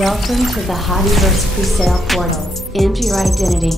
Welcome to the Hottyverse presale portal. Enter your identity.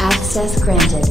Access granted.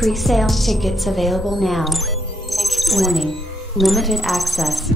Presale tickets available now. Warning. Limited access.